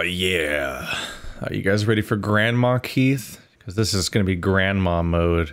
Oh, yeah. Are you guys ready for Grandma Keith? Because this is going to be Grandma mode.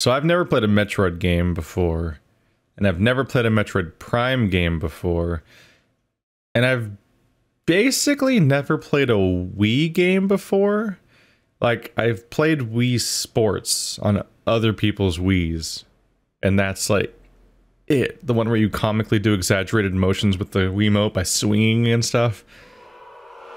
So I've never played a Metroid game before. And I've never played a Metroid Prime game before. And I've basically never played a Wii game before. Like, I've played Wii Sports on other people's Wii's. And that's like it. The one where you comically do exaggerated motions with the Wiimote by swinging and stuff.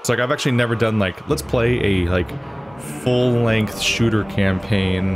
It's like I've actually never done like, let's play a like full-length shooter campaign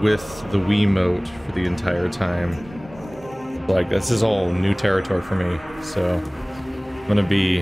with the Wiimote for the entire time. Like, this is all new territory for me, so I'm gonna be...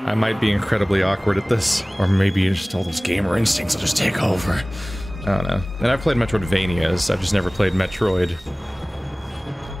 I might be incredibly awkward at this, or maybe just all those gamer instincts will just take over. I don't know. And I've played Metroidvanias, I've just never played Metroid.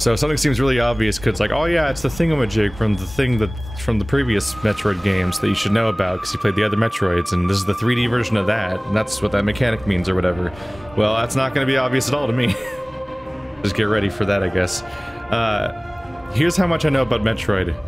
So something seems really obvious because like, oh yeah, it's the thingamajig from the thing that from the previous Metroid games that you should know about because you played the other Metroids, and this is the 3D version of that, and that's what that mechanic means or whatever. Well, that's not going to be obvious at all to me. Just get ready for that, I guess. Uh, here's how much I know about Metroid.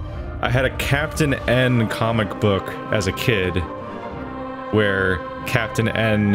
I had a Captain N comic book as a kid, where Captain N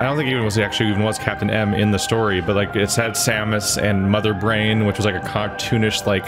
I don't think even was actually even was Captain M in the story, but like it's had Samus and Mother Brain, which was like a cartoonish like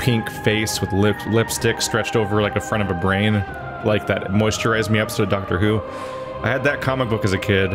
pink face with lip lipstick stretched over like the front of a brain, like that moisturized me episode of Doctor Who. I had that comic book as a kid,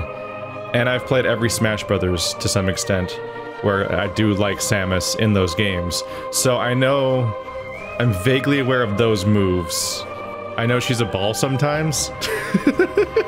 and I've played every Smash Brothers to some extent, where I do like Samus in those games. So I know I'm vaguely aware of those moves. I know she's a ball sometimes.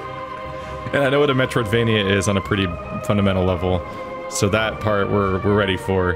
And I know what a Metroidvania is on a pretty fundamental level. So that part we're, we're ready for.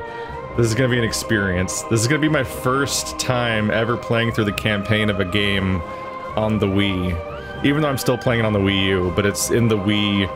This is going to be an experience. This is going to be my first time ever playing through the campaign of a game on the Wii. Even though I'm still playing it on the Wii U, but it's in the Wii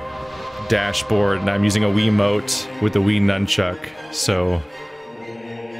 dashboard, and I'm using a Wiimote with the Wii Nunchuck, so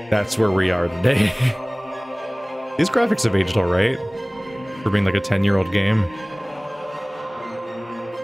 that's where we are today. These graphics have aged alright, for being like a 10-year-old game.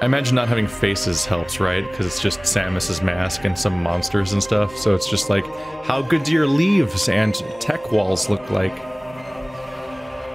I imagine not having faces helps, right? Because it's just Samus's mask and some monsters and stuff. So it's just like, how good do your leaves and tech walls look like?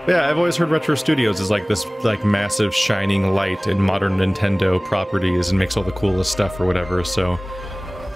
Yeah, I've always heard Retro Studios is like this like massive shining light in modern Nintendo properties and makes all the coolest stuff or whatever. So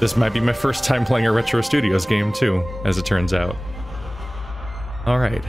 this might be my first time playing a Retro Studios game too, as it turns out. All right.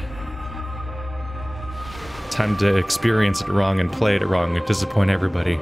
Time to experience it wrong and play it wrong and disappoint everybody.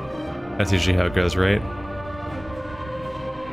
That's usually how it goes, right?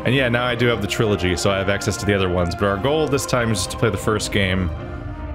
And yeah, now I do have the trilogy, so I have access to the other ones. But our goal this time is to play the first game.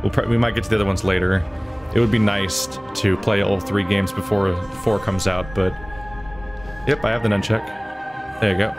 We'll we might get to the other ones later. It would be nice to play all three games before 4 comes out, but... Yep, I have the nunchuck. There you go.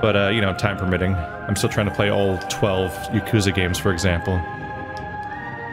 But, uh, you know, time permitting. I'm still trying to play all 12 Yakuza games, for example.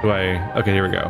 Do I... Okay, here we go.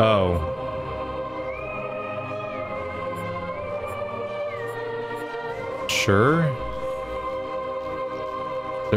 Oh, sure.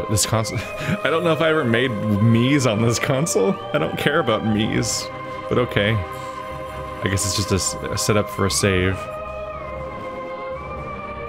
This console... I don't know if I ever made Mii's on this console. I don't care about Mii's, but okay. I guess it's just a, a setup for a save.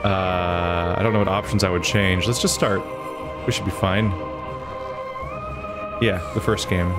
Uh, I don't know what options I would change. Let's just start. We should be fine. Yeah, the first game.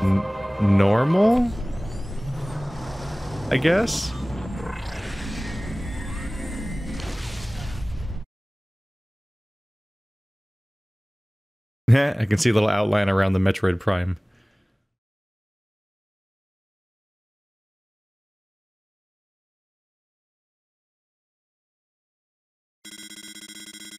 N normal? I guess? I can see a little outline around the Metroid Prime.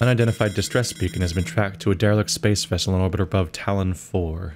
Unidentified distress beacon has been tracked to a derelict space vessel in orbit above Tallon 4.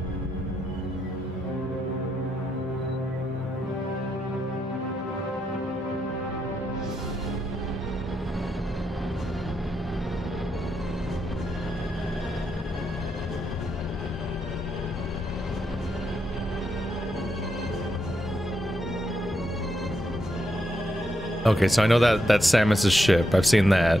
Okay, so I know that that's Samus's ship. I've seen that.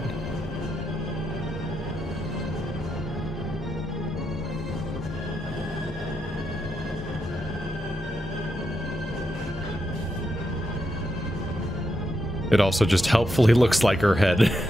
It also just helpfully looks like her head.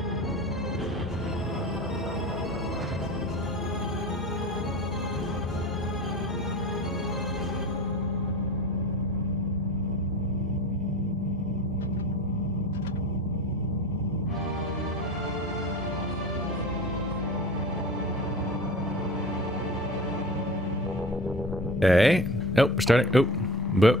Okay. Oh, we're starting. Oh, whoop.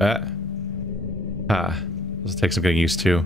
Ah. Ah. This will take some getting used to.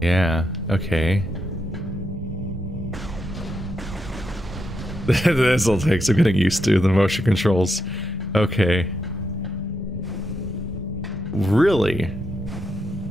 Yeah, okay. this will take some getting used to, the motion controls. Okay. Really?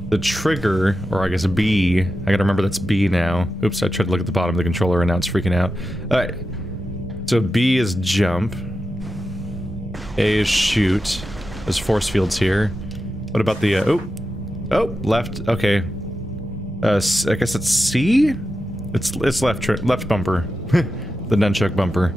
The trigger, or I guess B, I gotta remember that's B now. Oops, I tried to look at the bottom of the controller and now it's freaking out. Alright. So B is jump. A is shoot. There's force fields here. What about the, uh, oh, oh, left, okay. Uh, I guess it's C? It's, it's left, left bumper. the nunchuck bumper.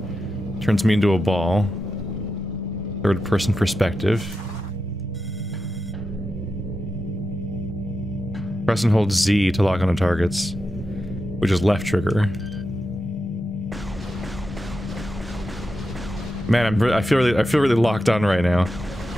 Turns me into a ball. Third person perspective. Press and hold Z to lock onto targets, which is left trigger. Man, I'm, I feel really, I feel really locked on right now.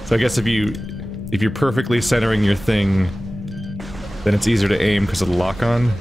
So I guess if you, if you're perfectly centering your thing, then it's easier to aim because of the lock-on.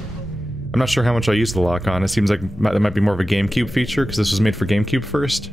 I'm not sure how much I use the lock-on. It seems like that might be more of a GameCube feature because this was made for GameCube first.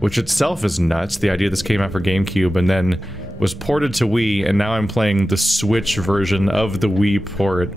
Which itself is nuts, the idea this came out for GameCube and then was ported to Wii, and now I'm playing the Switch version of the Wii port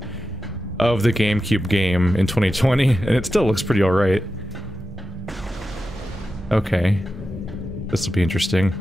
of the GameCube game in 2020, and it still looks pretty alright. Okay. This will be interesting.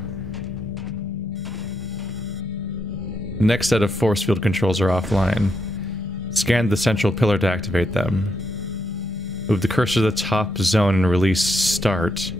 Next set of force field controls are offline. Scan the central pillar to activate them. Move the cursor to the top zone and release start.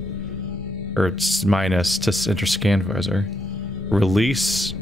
Or it's minus to enter scan visor. Release.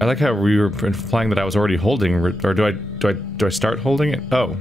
I like how we were implying that I was already holding, or do I do I do I start holding it? Oh,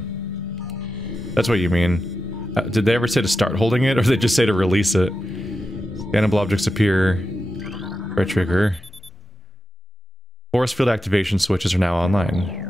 that's what you mean. Uh, did they ever say to start holding it, or did they just say to release it? Scannable objects appear. Right trigger. Force field activation switches are now online.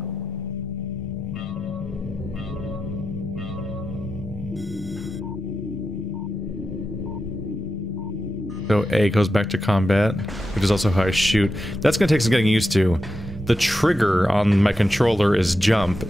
So A goes back to combat, which is also how I shoot. That's gonna take some getting used to. The trigger on my controller is jump,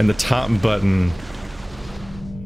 and the top button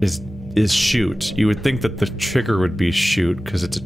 is is shoot. You would think that the trigger would be shoot because it's a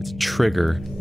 it's a trigger.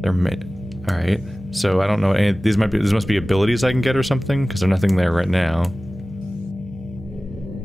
They're. All right. So I don't know. Any, these might be. These must be abilities I can get or something because there's nothing there right now.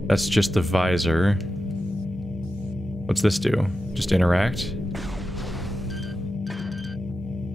That's just the visor. What's this do? Just interact.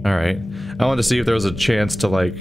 All right. I wanted to see if there was a chance to like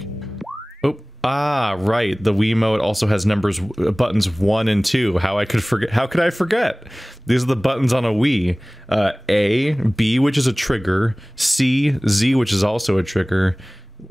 Ah, right. The Wiimote also has numbers, buttons one and two. How I could forget? How could I forget? These are the buttons on a Wii. Uh, a, B, which is a trigger. C, Z, which is also a trigger.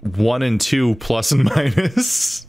One and two, plus and minus.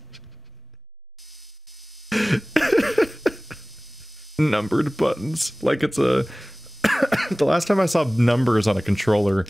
Numbered buttons, like it's a. the last time I saw numbers on a controller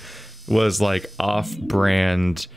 was like off-brand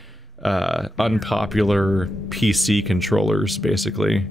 uh, unpopular PC controllers, basically.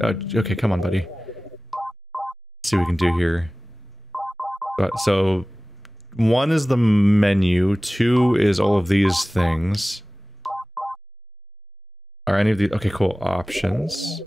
Uh, okay, come on, buddy. Let's see what we can do here. Uh, so, one is the menu, two is all of these things. Are any of these... Okay, cool. Options.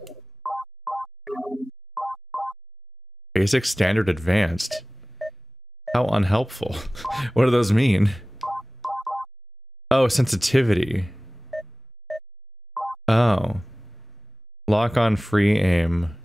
Basic, standard, advanced. How unhelpful. what do those mean? Oh, sensitivity. Oh. Lock on free aim.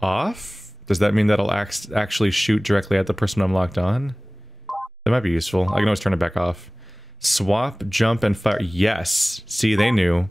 Off? Does that mean that'll act actually shoot directly at the person I'm locked on? That might be useful. I can always turn it back off. Swap, jump, and fire. Yes. See, they knew.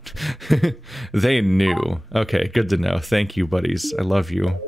they knew. Okay, good to know. Thank you, buddies. I love you.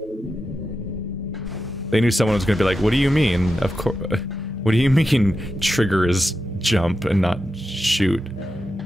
They knew someone was going to be like, what do you mean? Of course. What do you mean trigger is jump and not shoot?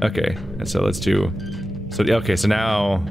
Okay, and so let's do... So, okay, so now...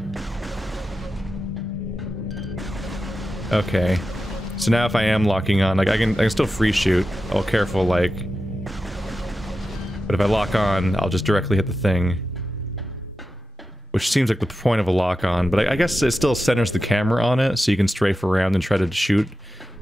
Okay. So now if I am locking on, like I can, I can still free shoot. Oh, careful, like... But if I lock on, I'll just directly hit the thing. Which seems like the point of a lock on, but I, I guess it still centers the camera on it, so you can strafe around and try to shoot.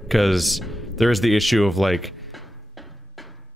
Because there is the issue of like...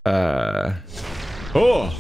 Uh... Oh!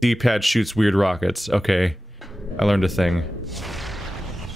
D-pad shoots weird rockets. Okay. I learned a thing.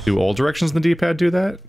Do all directions in the D-pad do that?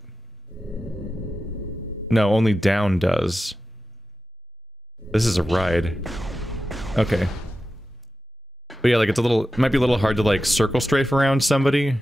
No, only down does. This is a ride. Okay. But yeah, like it's a little, it might be a little hard to like circle strafe around somebody.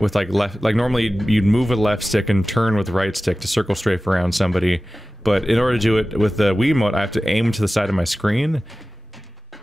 With like left, like normally you'd move with left stick and turn with right stick to circle strafe around somebody. But in order to do it with the Wiimote, I have to aim to the side of my screen.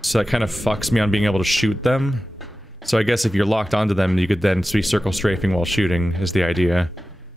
So that kind of fucks me on being able to shoot them. So I guess if you're locked onto them, you could then be circle strafing while shooting, is the idea.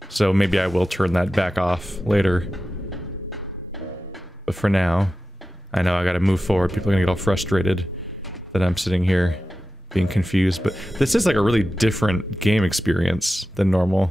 So maybe I will turn that back off later. But for now, I know I gotta move forward. People are gonna get all frustrated that I'm sitting here being confused. But this is like a really different game experience than normal.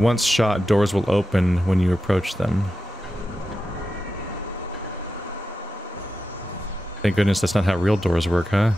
Once shot, doors will open when you approach them. Thank goodness that's not how real doors work, huh?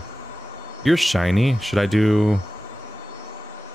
You're shiny. Should I do...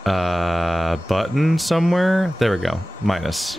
a button somewhere? There we go. Minus.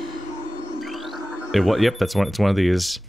It what? Yep, that's one. It's one of these.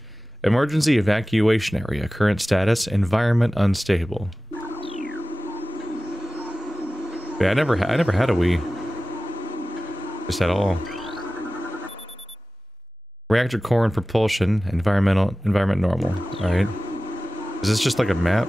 Emergency evacuation area. Current status: environment unstable. Yeah, I never. I never had a Wii. Just at all. Reactor core and propulsion. Environmental. Environment normal. All right. Is this just like a map?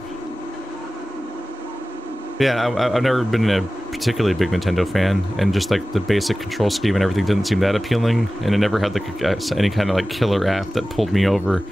Yeah, I, I've never been a particularly big Nintendo fan, and just like the basic control scheme and everything didn't seem that appealing, and it never had like any kind of like killer app that pulled me over.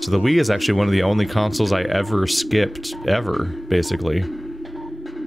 So the Wii is actually one of the only consoles I ever skipped, ever, basically.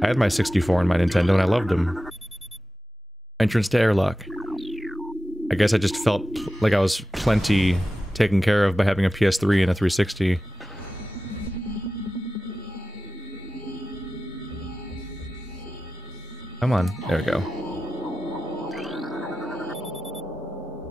I had my 64 and my Nintendo, and I loved them. Entrance to airlock. I guess I just felt like I was plenty taken care of by having a PS3 and a 360. Come on. There we go.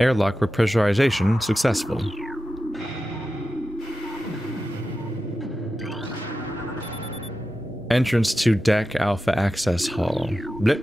Airlock repressurization successful. Entrance to deck alpha access hall. Blip.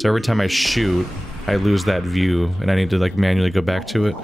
So every time I shoot, I lose that view and I need to like manually go back to it.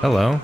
Hello.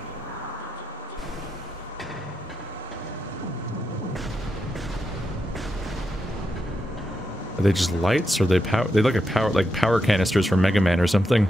Are they just lights, or they power? They look like power, like power canisters from Mega Man or something.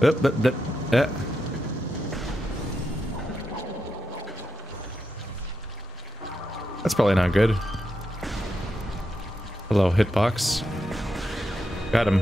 Uh, uh, uh, That's probably not good. Hello, hitbox. Got him.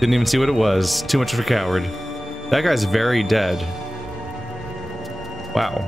Didn't even see what it was. Too much of a coward. That guy's very dead. Wow.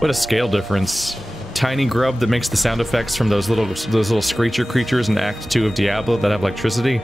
What a scale difference tiny grub that makes the sound effects from those little those little screecher creatures in Act 2 of Diablo that have electricity,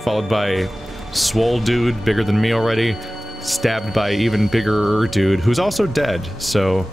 followed by swole dude, bigger than me already, stabbed by even bigger dude, who's also dead, so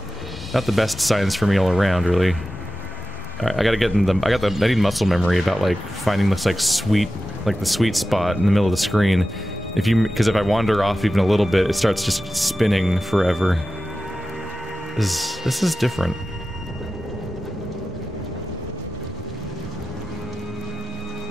not the best signs for me all around, really. Alright, I gotta get in the- I got the- I need muscle memory about, like, finding this, like, sweet, like, the sweet spot in the middle of the screen. If you- because if I wander off even a little bit, it starts just spinning forever. This, this is different.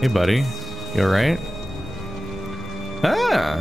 Hey, buddy. You alright? Ah!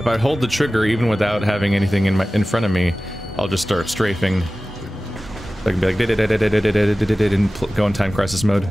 If I hold the trigger even without having anything in my in front of me, I'll just start strafing. I can be like and go in time crisis mode.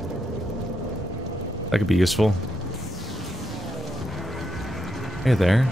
That could be useful. Hey there.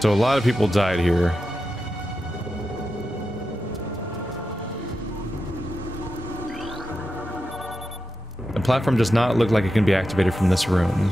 So a lot of people died here. The platform does not look like it can be activated from this room.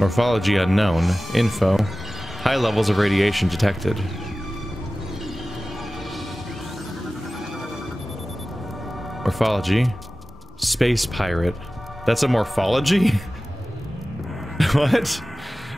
Morphology unknown. Info. High levels of radiation detected. Morphology. Space pirate. That's a morphology? what?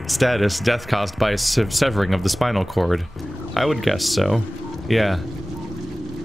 Status, death caused by severing of the spinal cord. I would guess so. Yeah.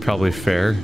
Probably fair.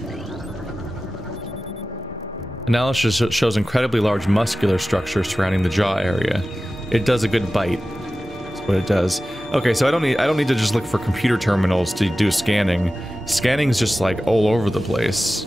Analysis shows incredibly large muscular structure surrounding the jaw area. It does a good bite. That's what it does. Okay, so I don't need I don't need to just look for computer terminals to do scanning. Scanning's just like all over the place.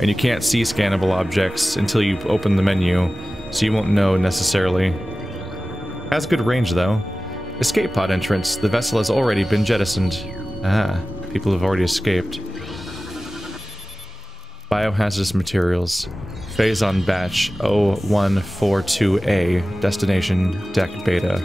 And you can't see scannable objects until you open the menu, so you won't know necessarily. Has good range though. Escape pod entrance. The vessel has already been jettisoned. Ah, people have already escaped. Biohazardous materials. Phazon batch 0142A. Destination deck beta.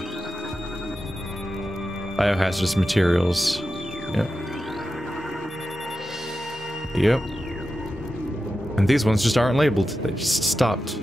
Biohazardous materials. Yep. Yep. And these ones just aren't labeled. They just stopped.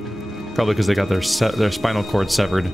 Probably because they got their their spinal cord severed.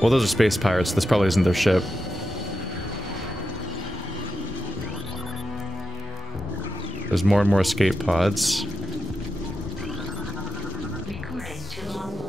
Well, those are space pirates. This probably isn't their ship. There's more and more escape pods.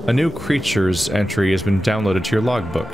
A new creature's entry has been downloaded to your logbook.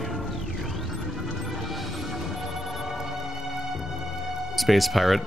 Space pirate.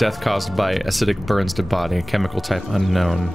death caused by acidic burns to body. Chemical type unknown.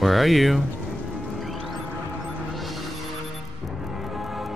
Where are you?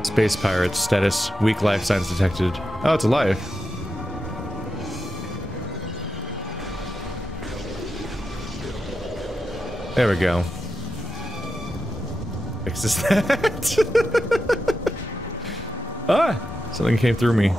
Space pirate. Status. Weak life signs detected. Oh, it's alive. There we go. Fixes that. ah! Something came through me.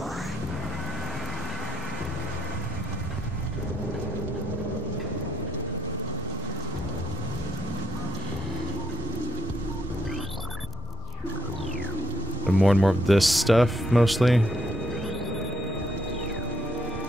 And more and more of this stuff, mostly.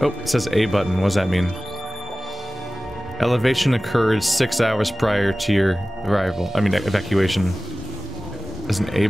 Oh, it says A button. What does that mean? Elevation occurred six hours prior to your arrival. I mean, evacuation. As an A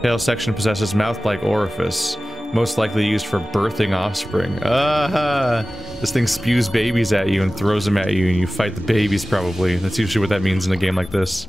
Tail section possesses mouth-like orifice, most likely used for birthing offspring. Ah, this thing spews babies at you and throws them at you, and you fight the babies, probably. That's usually what that means in a game like this.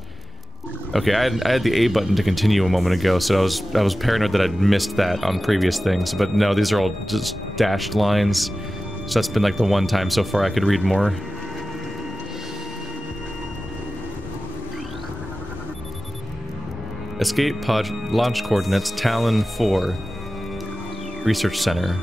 Okay, I had, I had the A button to continue a moment ago, so I was I was paranoid that I'd missed that on previous things, but no, these are all just dashed lines. So that's been like the one time so far I could read more. Escape pod launch coordinates Tallon 4. Research Center.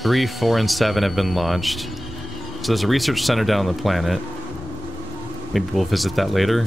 3, 4, and 7 have been launched. So there's a research center down on the planet. Maybe we'll visit that later.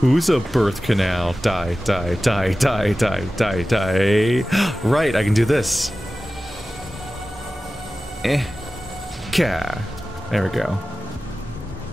Who's a birth canal? Die, die, die, die, die, die, die. right, I can do this. Eh. Ka. There we go.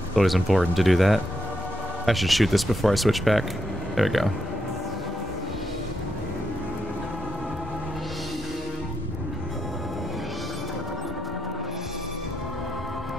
It's always important to do that. I should shoot this before I switch back. There we go.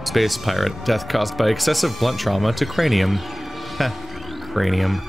Space pirate. Death caused by excessive blunt trauma to cranium. Cranium.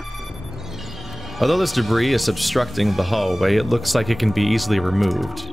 Although this debris is obstructing the hallway, it looks like it can be easily removed.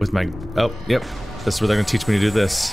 With my... Oh, yep. This is where they're going to teach me to do this.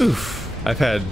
Oof. I've had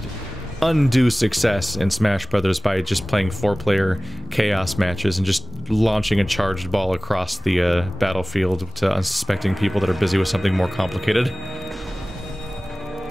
undue success in Smash Brothers by just playing four-player chaos matches and just launching a charged ball across the uh, battlefield to unsuspecting people that are busy with something more complicated.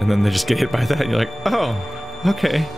And then they just get hit by that and you're like, oh, okay.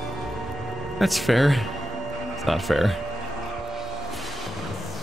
That's fair. It's not fair.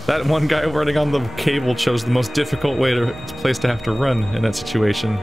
That one guy running on the cable chose the most difficult way to place to have to run in that situation.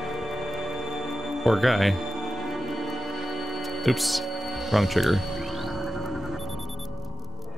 Poor guy. Oops. Wrong trigger.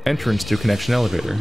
Entrance to connection elevator.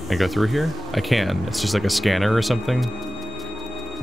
Can I go through here? I can. It's just like a scanner or something.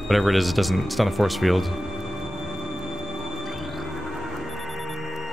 Whatever it is, it doesn't, it's not a force field.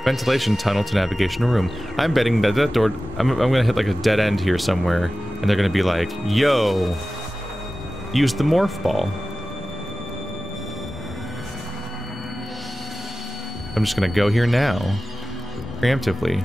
Ventilation tunnel to navigation room. I'm betting that that door, I'm, I'm gonna hit like a dead end here somewhere, and they're gonna be like, yo, use the morph ball. I'm just gonna go here now. Preemptively.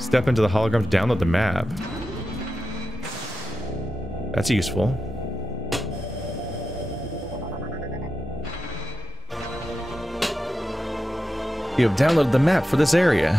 Step into the hologram to download the map. That's useful. You have downloaded the map for this area.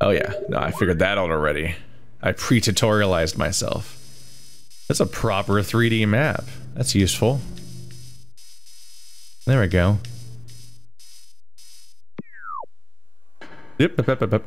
Oh yeah, no, I figured that out already. I pre-tutorialized myself. That's a proper 3D map. That's useful. There we go. Yep, yep, yep, yep.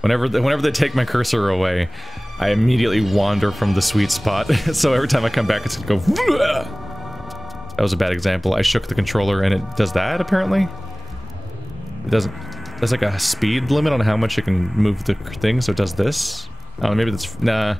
Whenever, they, whenever they take my cursor away, I immediately wander from the sweet spot. so every time I come back, it's gonna go. That was a bad example. I shook the controller and it does that, apparently? It doesn't... There's like a speed limit on how much it can move the thing, so it does this? Maybe that's... Nah.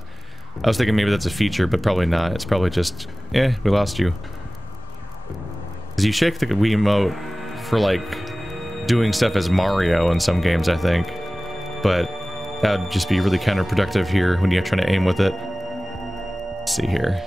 I was thinking maybe that's a feature, but probably not. It's probably just... Eh, we lost you. Because you shake the Wii Wiimote for, like, doing stuff as Mario in some games, I think. But that would just be really counterproductive here when you're trying to aim with it. Let's see here.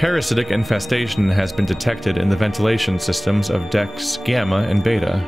Parasitic infestation has been detected in the ventilation systems of decks Gamma and Beta.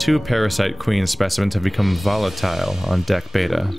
Two parasite queen specimens have become volatile on deck Beta.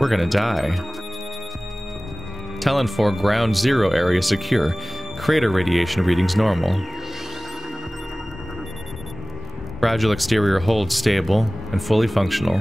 We're gonna die. Tallon 4 ground zero area secure. Crater radiation readings normal. Fragile exterior hold stable and fully functional.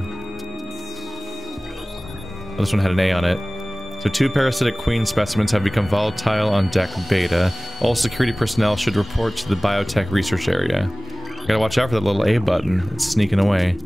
Oh, this one had an A on it. So two parasitic queen specimens have become volatile on deck beta. All security personnel should report to the biotech research area. Gotta watch out for that little A button. It's sneaking away.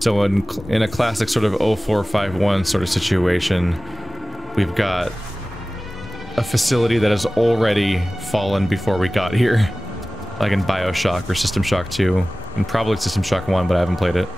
So in, in a classic sort of 0451 sort of situation, we've got a facility that has already fallen before we got here. Like in Bioshock or System Shock 2. And probably System Shock 1, but I haven't played it.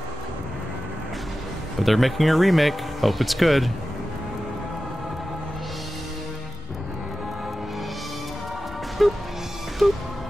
But they're making a remake. Hope it's good.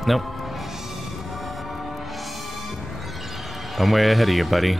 Nope. I'm way ahead of you, buddy.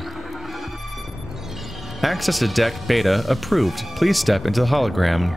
Access to deck beta approved. Please step into the hologram.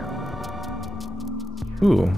Ooh.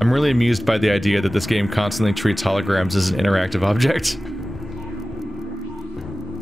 I'm really amused by the idea that this game constantly treats holograms as an interactive object.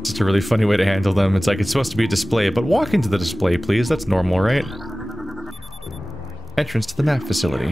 It's just a really funny way to handle them. It's like, it's supposed to be a display, but walk into the display, please. That's normal, right? Entrance to the map facility.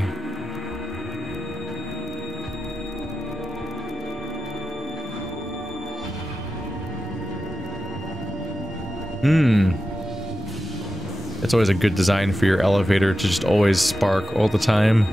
Hmm. It's always a good design for your elevator to just always spark all the time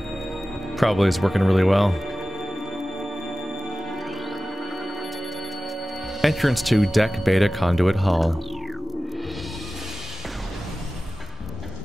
probably is working really well. Entrance to Deck Beta Conduit Hall.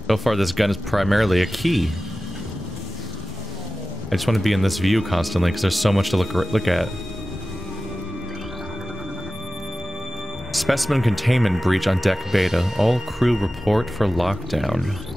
So far this gun is primarily a key. I just want to be in this view constantly because there's so much to look look at. Specimen containment breach on deck beta. All crew report for lockdown.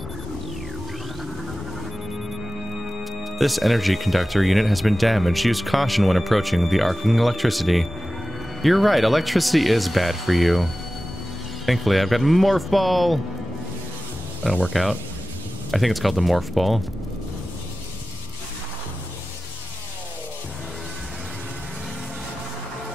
This energy conductor unit has been damaged. Use caution when approaching the arcing electricity. You're right, electricity is bad for you. Thankfully, I've got Morph Ball! That'll work out. I think it's called the Morph Ball.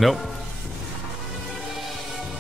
Nope.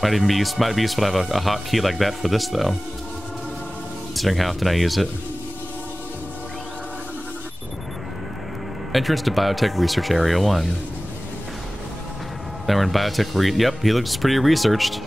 Might even be might be useful to have a, a hotkey like that for this though. Considering how often I use it. Entrance to Biotech Research Area 1. Now we're in Biotech Re- Yep, he looks pretty researched.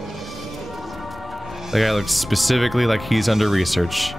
The guy looks specifically like he's under research.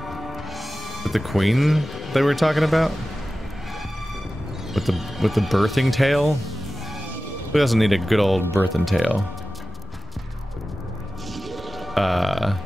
With the queen we were talking about? With the with the birthing tail? Who doesn't need a good old birthing tail? Uh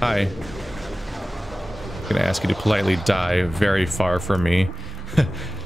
hi. I'm gonna ask you to politely die very far from me.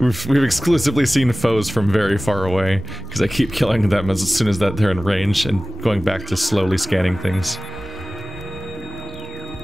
We've, we've exclusively seen foes from very far away, because I keep killing them as soon as that they're in range and going back to slowly scanning things.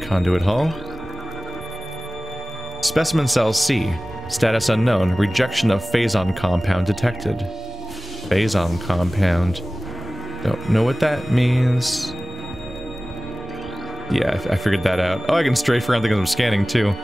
Conduit Hall. Specimen Cell C. Status unknown. Rejection of Phazon compound detected. Phazon compound. Don't know what that means. Yeah, I, figured that out. Oh, I can strafe around because I'm scanning too.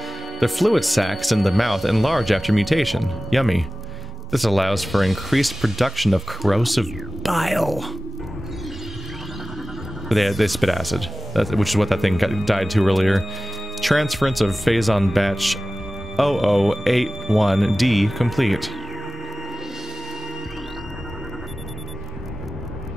The fluid sacs in the mouth enlarge after mutation. Yummy. This allows for increased production of corrosive bile. They, they spit acid, which is what that thing got, died to earlier. Transference of Phazon batch 0081D complete.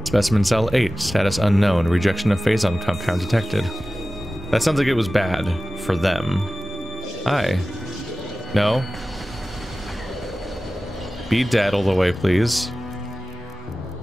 Specimen cell 8, status unknown, rejection of Phazon compound detected. That sounds like it was bad for them. Hi. No. Be dead all the way, please.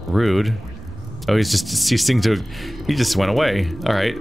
Rude. Oh, he's just ceasing to... He just went away. Alright.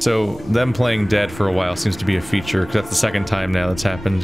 So, them playing dead for a while seems to be a feature, because that's the second time now that's happened.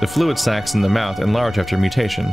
The fluid sacs in the mouth enlarge after mutation.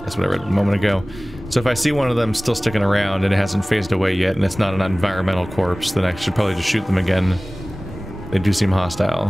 That's what I read a moment ago. So if I see one of them still sticking around and it hasn't phased away yet and it's not an environmental corpse, then I should probably just shoot them again. They do seem hostile.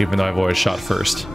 Even though I've always shot first.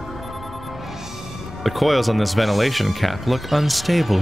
The coils on this ventilation cap look unstable.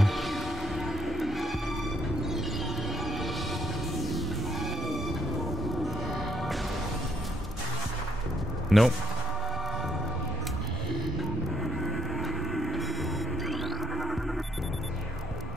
Nope.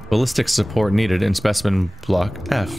Ballistic support needed in specimen block F.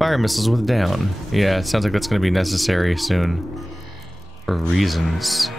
Fire missiles with down. Yeah, it sounds like that's going to be necessary soon. For reasons.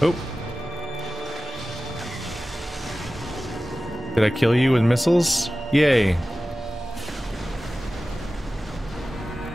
Oh. Did I kill you with missiles? Yay.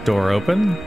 Door open.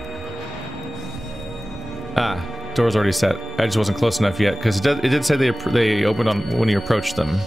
Ah, Door's already set. I just wasn't close enough yet, because it, did, it did say they, they opened on when you approached them.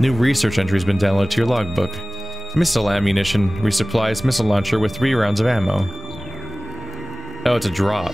New research entry has been downloaded to your logbook. Missile ammunition resupplies missile launcher with three rounds of ammo. Oh, it's a drop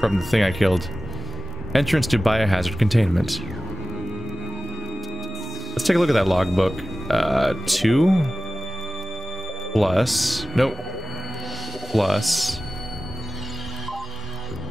from the thing I killed. Entrance to biohazard containment. Let's take a look at that logbook. Uh, two plus, nope, plus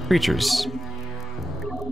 creatures.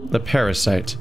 The parasite.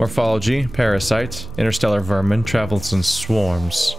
Morphology, parasite, interstellar vermin, travels in swarms.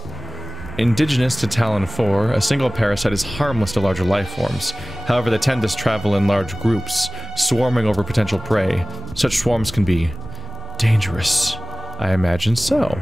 Indigenous to Tallon 4, a single parasite is harmless to larger life forms. However, they tend to travel in large groups, swarming over potential prey. Such swarms can be dangerous. I imagine so.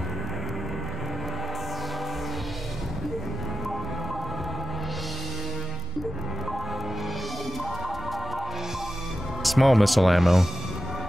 Small missile ammo.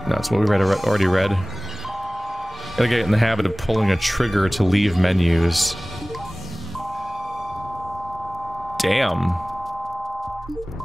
That's what we read already read. Gotta get in the habit of pulling a trigger to leave menus. Damn.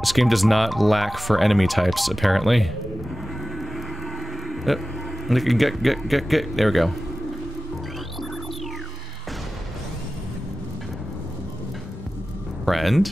This game does not lack for enemy types, apparently. Yep. Get, get, get, get. There we go. Friend?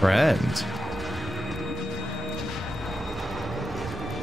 Friend?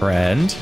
friend.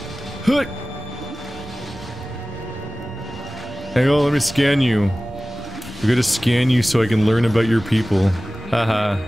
Hang on, let me scan you. I'm gonna scan you so I can learn about your people. Haha.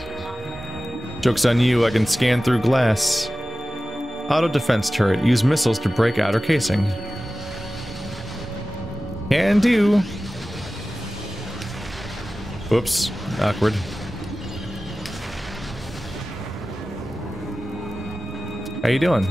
Joke's on you, I can scan through glass. Auto defense turret. Use missiles to break outer casing. Can do. Oops. Awkward. How you doing?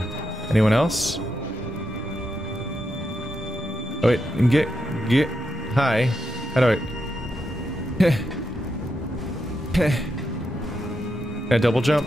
Anyone else? Oh wait, get, get, hi. How do I... Can I double jump?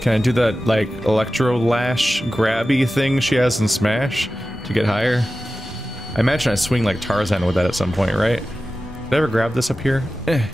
Can I do that, like, electro lash grabby thing she has in Smash to get higher? I imagine I swing like Tarzan with that at some point, right? Did I ever grab this up here? Eh.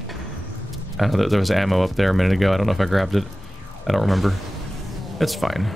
I know, there was ammo up there a minute ago. I don't know if I grabbed it. I don't remember. It's fine.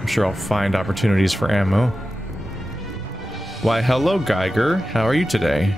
I'm sure I'll find opportunities for ammo. Why, hello, Geiger. How are you today?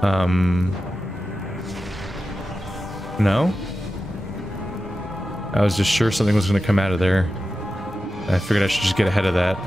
Um... No? I was just sure something was going to come out of there. I figured I should just get ahead of that.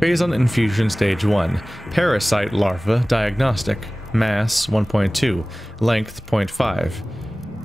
Phazon infusion stage 1. Parasite larva diagnostic. Mass 1.2. Length 0.5.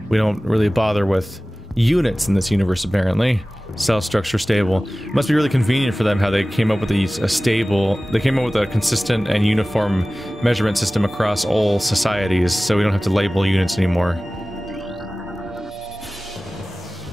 We don't really bother with units in this universe apparently. Cell structure stable. Must be really convenient for them how they came up with a, a stable, they came up with a consistent and uniform measurement system across all societies so we don't have to label units anymore.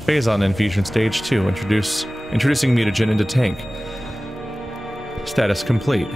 Phazon infusion stage 2. Introduce introducing mutagen into tank. Status complete.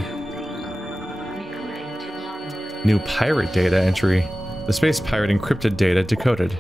New pirate data entry. The space pirate encrypted data decoded.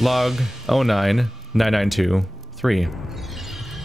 Log 09992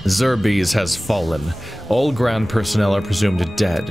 Zebes has fallen. All ground personnel are presumed dead,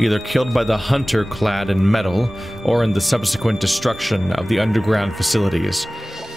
either killed by the hunter clad in metal or in the subsequent destruction of the underground facilities.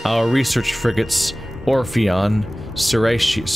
Our research frigates, Orpheon, Siriacus,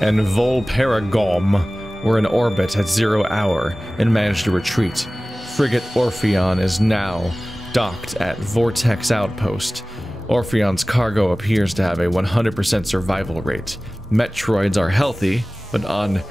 and Vol Paragom were in orbit at zero hour and managed to retreat. Frigate Orpheon is now docked at Vortex Outpost. Orpheon's cargo appears to have a 100% survival rate. Metroids are healthy, but on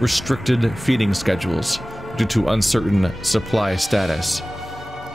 restricted feeding schedules due to uncertain supply status.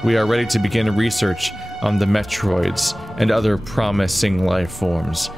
We are ready to begin research on the Metroids and other promising life forms.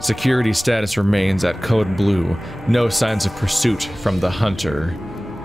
Security status remains at Code Blue. No signs of pursuit from the hunter.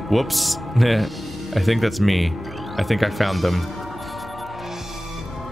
Whoops. I think that's me. I think I found them.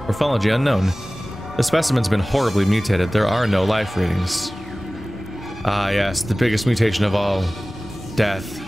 Morphology unknown. The specimen's been horribly mutated. There are no life readings. Ah yes, the biggest mutation of all. Death.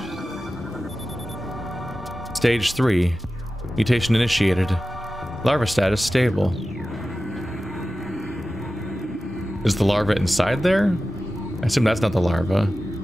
Stage 3. Mutation initiated. Larva status stable. Is the larva inside there? I assume that's not the larva.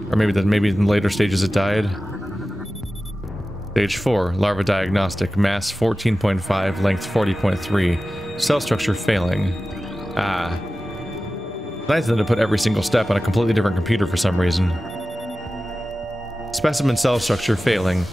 Or maybe that maybe in later stages it died. Stage 4, larva diagnostic, mass 14.5, length 40.3, cell structure failing. Ah. Nice then to put every single step on a completely different computer for some reason. Specimen cell structure failing.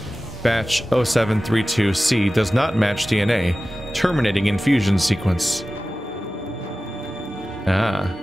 Batch 0732C does not match DNA, terminating infusion sequence. Ah.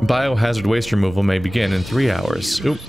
Biohazard waste removal may begin in three hours. Oop.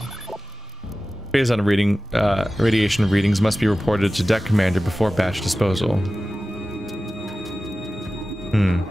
Based on reading, uh, radiation readings must be reported to deck commander before batch disposal. Hmm.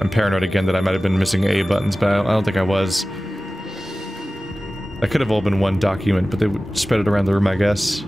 I'm paranoid again that I might have been missing A buttons, but I don't think I was. That could have all been one document, but they would spread it around the room, I guess.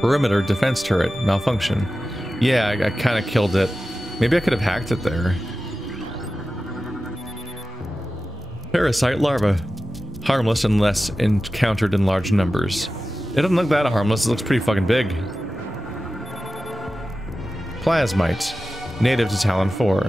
Perimeter defense turret malfunction. Yeah, I, I kind of killed it. Maybe I could have hacked it there. Parasite larva. Harmless unless encountered in large numbers. It doesn't look that harmless, it looks pretty fucking big. Plasmite. Native to Tallon 4.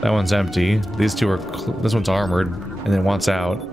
That one's empty. These two are... This one's armored, and then wants out.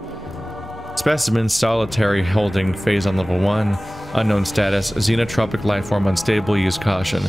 Specimen solitary holding phase on level 1. Unknown status. Xenotropic lifeform unstable. Use caution.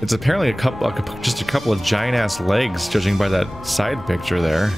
It's apparently a couple, just a couple of giant ass legs, judging by that side picture there.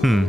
Hmm.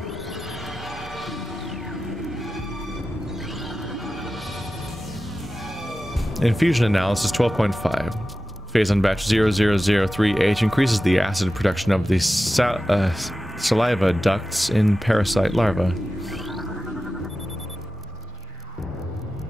Infusion analysis 12.5. Phazon batch 0003H increases the acid production of the sa uh, saliva ducts in parasite larvae.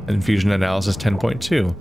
Infusion analysis 10.2.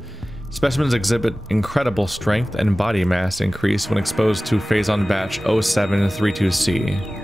Specimens exhibit incredible strength and body mass increase when exposed to Phazon batch 0732C.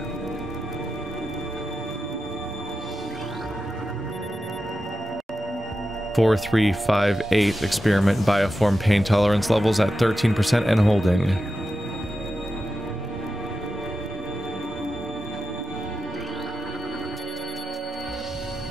Four, three, five, eight experiment bioform pain tolerance levels at 13% and holding.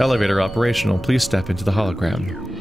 Elevator operational. Please step into the hologram.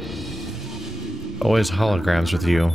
Always holograms with you.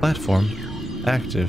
Platform. Active.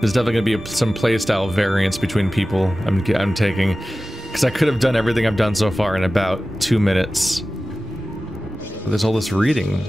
There's definitely going to be a, some playstyle variance between people I'm, I'm taking. Because I could have done everything I've done so far in about two minutes. But there's all this reading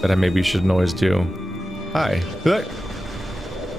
that I maybe shouldn't always do. Hi.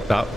Stop.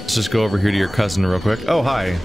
Let's just go over here to your cousin real quick. Oh, hi.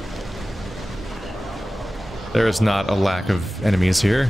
There is not a lack of enemies here.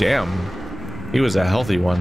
damn. He was a healthy one.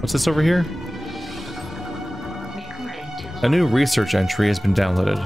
What's this over here? A new research entry has been downloaded.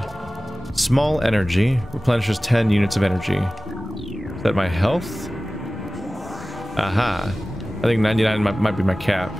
Small energy replenishes 10 units of energy. Is that my health? Aha. I think 99 might, might be my cap.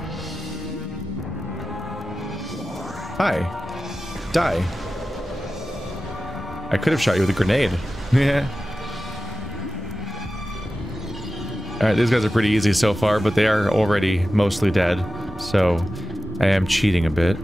Hi. Die. I could have shot you with a grenade. Yeah. Alright, these guys are pretty easy so far, but they are already mostly dead. So, I am cheating a bit.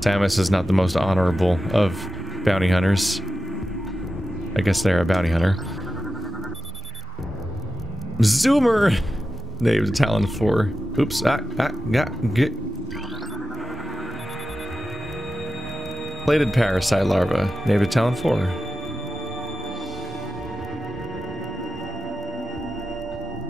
Samus is not the most honorable of bounty hunters. I guess they're a bounty hunter. Zoomer! Named Tallon 4. Oops, ah, ah, yeah, get. Plated parasite larva. Named Tallon 4.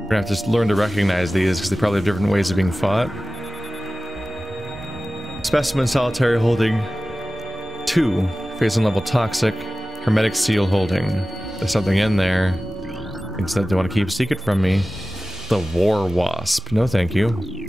We're gonna have to learn to recognize these because they probably have different ways of being fought. Specimen solitary holding. Two. Phazon level toxic. Hermetic seal holding. There's something in there. Things that they want to keep secret from me. The war wasp. No thank you.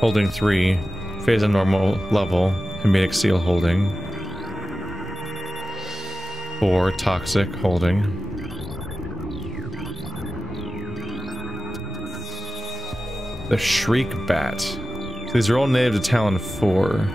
Holding three. Phazon normal level. Hermetic seal holding. Four. Toxic holding. The Shriek Bat. So these are all native to Tallon 4.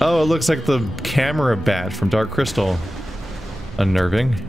Oh, it looks like the camera bat from Dark Crystal. Unnerving.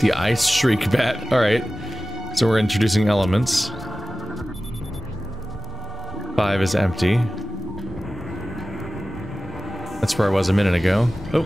The Ice Shriek Bat. Alright. So we're introducing elements. Five is empty. That's where I was a minute ago. Oh.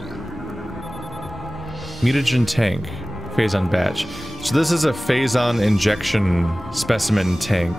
Mutagen tank. Phazon batch. So this is a Phazon injection specimen tank.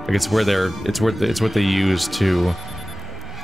Like it's where they're it's where it's what they use to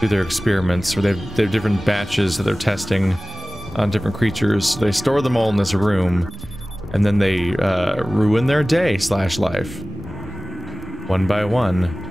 do their experiments. Or they have, they have different batches that they're testing on different creatures. They store them all in this room, and then they uh, ruin their day slash life, one by one.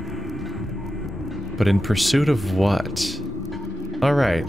But in pursuit of what? All right.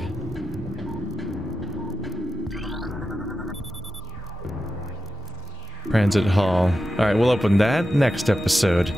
Transit Hall. All right, we'll open that next episode.